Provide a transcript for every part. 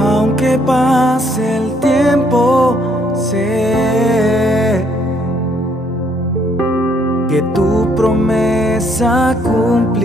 Aunque pase el tiempo, sé que tu promesa cumplirás.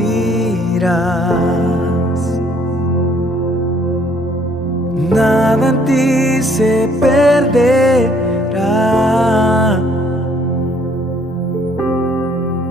Nada en ti se perderá.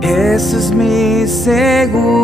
Esa es mi seguridad.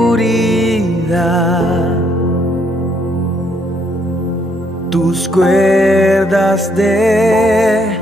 Tus cuerdas de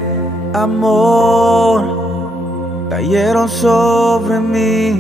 amor cayeron sobre mí.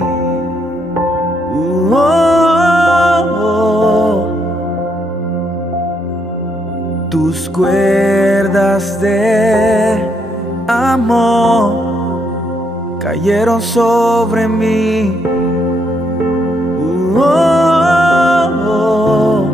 Uh, oh, cuerdas de amor cayeron sobre mí. Uh, oh, oh.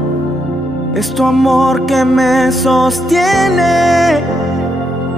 Es tu amor que me sostiene,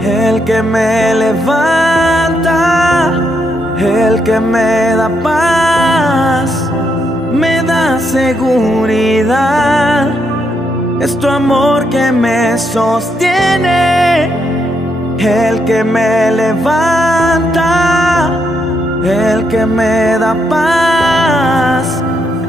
el que me levanta, el que me da paz, me da seguridad. Es tu amor que me sostiene, el que me levanta, el que me da paz,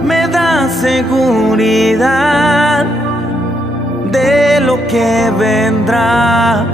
me da seguridad de lo que vendrá.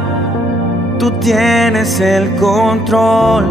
Tú tienes el control,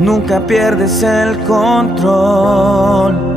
nunca pierdes el control.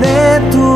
De tu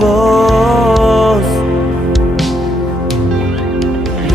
voz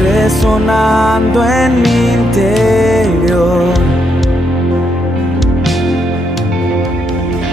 resonando en mi interior.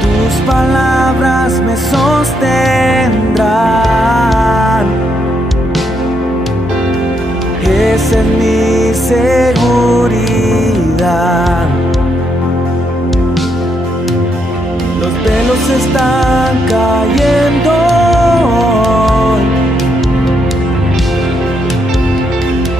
Tus palabras me sostendrán. Esa es mi seguridad. Están cayendo.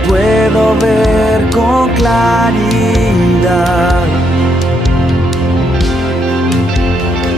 Puedo ver con claridad.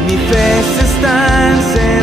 Mi fe se está encendiendo.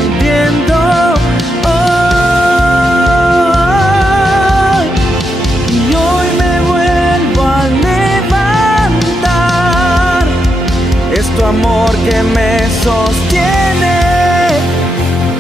Amor que me sostiene,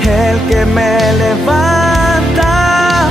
el que me levanta,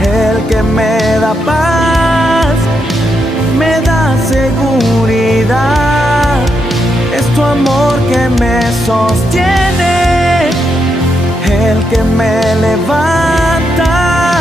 el que me da paz, me da seguridad. Es tu amor que me sostiene, el que me levanta,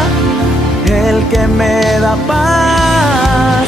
el que me da paz,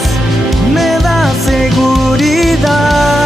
me da seguridad.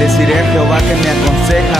Bendeciré a Jehová que me aconseja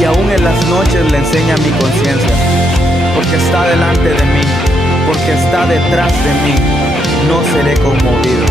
y aún en las noches le enseña mi conciencia, porque está delante de mí, porque está detrás de mí, no seré conmovido.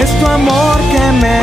Es tu amor que me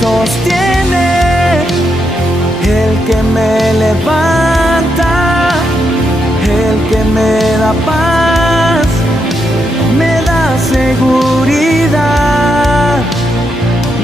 sostiene, el que me levanta, el que me da paz, me da seguridad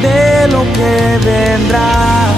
de lo que vendrá.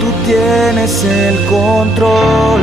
Tú tienes el control,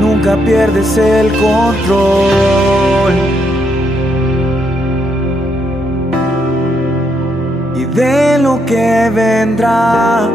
nunca pierdes el control. Y de lo que vendrá.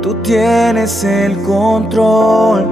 Tú tienes el control,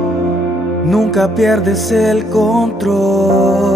nunca pierdes el control.